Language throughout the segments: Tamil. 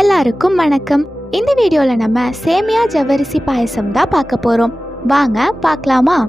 எல்லாருக்கும் வணக்கம். இந்த வீடியோவில் நம்ம சேமியா ஜவ்வரிசி பாயசம் தான் பார்க்க போகிறோம் வாங்க பார்க்கலாமா?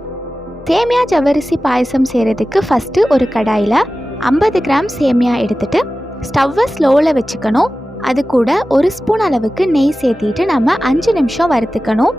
சேமியா ஜவ்வரிசி பாயசம் செய்கிறதுக்கு ஃபஸ்ட்டு ஒரு கடாயில் ஐம்பது கிராம் சேமியா எடுத்துட்டு ஸ்டவ்வை ஸ்லோவில் வச்சுக்கணும். அது கூட ஒரு ஸ்பூன் அளவுக்கு நெய் சேர்த்திட்டு நம்ம அஞ்சு நிமிஷம் வறுத்துக்கணும்.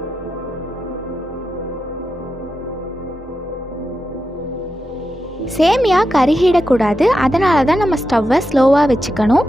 சேமியா கருகிடக்கூடாது. அதனால தான் நம்ம ஸ்டவ்வை ஸ்லோவாக வச்சுக்கணும்.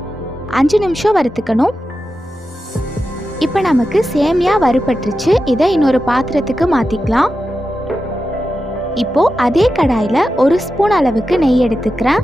அஞ்சு நிமிஷம் வறுத்துக்கணும். இப்போ நமக்கு சேமியா வறுபட்டுருச்சு. இதை இன்னொரு பாத்திரத்துக்கு மாற்றிக்கலாம் இப்போ அதே கடாயில் ஒரு ஸ்பூன் அளவுக்கு நெய் எடுத்துக்கிறேன்.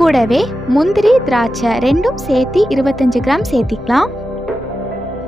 கூடவே முந்திரி திராட்சை ரெண்டும் சேர்த்து இருபத்தஞ்சு கிராம் சேர்த்திக்கலாம்.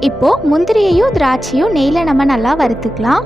இப்போ முந்திரியையும் திராட்சையும் நெய்யில் நம்ம நல்லா வறுத்துக்கலாம்.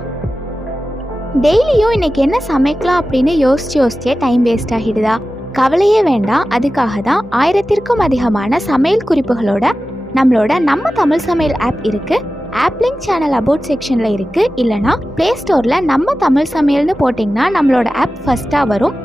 டெய்லியும் இன்னைக்கு என்ன சமைக்கலாம் அப்படின்னு யோசிச்சு யோசிச்சே டைம் வேஸ்ட் ஆகிடுதா? கவலையே வேண்டாம். அதுக்காக தான் ஆயிரத்திற்கும் அதிகமான சமையல் குறிப்புகளோட நம்மளோட நம்ம தமிழ் சமையல் ஆப் இருக்கு. ஆப் லிங்க் சேனல் அபவுட் செக்ஷன்ல இருக்கு. இல்லனா பிளே ஸ்டோர்ல நம்ம தமிழ் சமையல்னு போட்டிங்கன்னா நம்மளோட ஆப் ஃபர்ஸ்டா வரும்.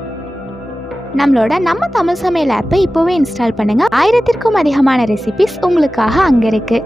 நம்மளோட நம்ம தமிழ் சமையல் ஆப்பை இப்போவே இன்ஸ்டால் பண்ணுங்க. ஆயிரத்திற்கும் அதிகமான ரெசிபிஸ் உங்களுக்காக அங்க இருக்கு.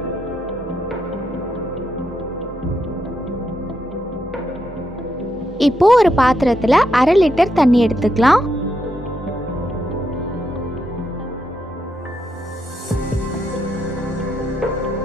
இப்போ ஒரு பாத்திரத்தில் அரை லிட்டர் தண்ணி எடுத்துக்கலாம்.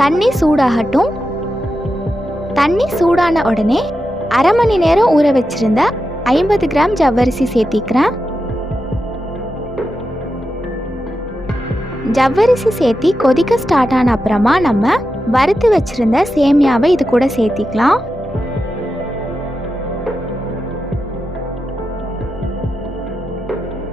தண்ணி சூடாகட்டும். தண்ணி சூடான உடனே அரை மணி நேரம் ஊற வச்சிருந்த ஐம்பது கிராம் ஜவ்வரிசி சேர்த்திக்கிறேன். ஜவ்வரிசி சேர்த்தி கொதிக்க ஸ்டார்ட் ஆன அப்புறமா நம்ம வறுத்து வச்சிருந்த சேமியாவை இது கூட சேர்த்திக்கலாம்.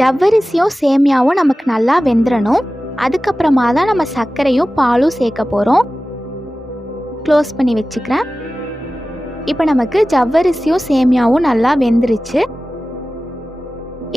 ஜவ்வரிசியும் சேமியாவும் நமக்கு நல்லா வெந்துடணும் அதுக்கப்புறமா தான் நம்ம சர்க்கரையும் பாலும் சேர்க்க போகிறோம் க்ளோஸ் பண்ணி வச்சுக்கிறேன். இப்போ நமக்கு ஜவ்வரிசியும் சேமியாவும் நல்லா வெந்துருச்சு.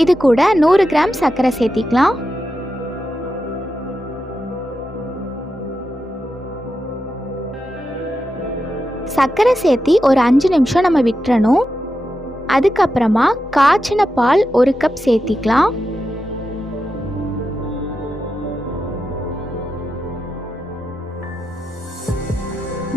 இது கூட நூறு கிராம் சர்க்கரை சேர்த்திக்கலாம். சர்க்கரை சேர்த்தி ஒரு அஞ்சு நிமிஷம் நம்ம விட்டுறணும். அதுக்கப்புறமா காய்ச்சின பால் ஒரு கப் சேர்த்திக்கலாம்.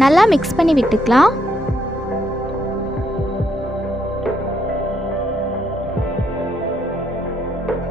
நல்லா மிக்ஸ் பண்ணி விட்டுக்கலாம்.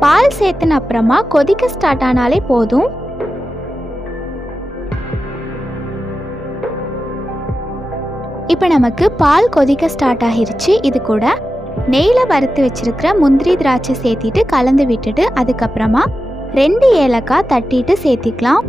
பால் சேர்த்துன அப்புறமா கொதிக்க ஸ்டார்ட் ஆனாலே போதும். இப்போ நமக்கு பால் கொதிக்க ஸ்டார்ட் ஆகிருச்சு. இது கூட நெய்யில் வறுத்து வச்சிருக்கிற முந்திரி திராட்சை சேர்த்திட்டு கலந்து விட்டுட்டு அதுக்கப்புறமா ரெண்டு ஏலக்காய் தட்டிட்டு சேர்த்திக்கலாம்.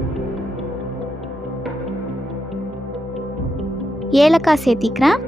ஏலக்காய் சேர்த்திக்கிறேன்.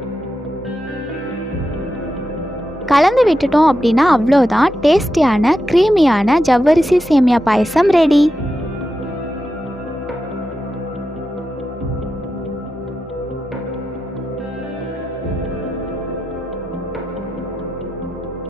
கலந்து விட்டுட்டோம் அப்படின்னா அவ்வளோதான். டேஸ்டியான க்ரீமியான ஜவ்வரிசி சேமியா பாயசம் ரெடி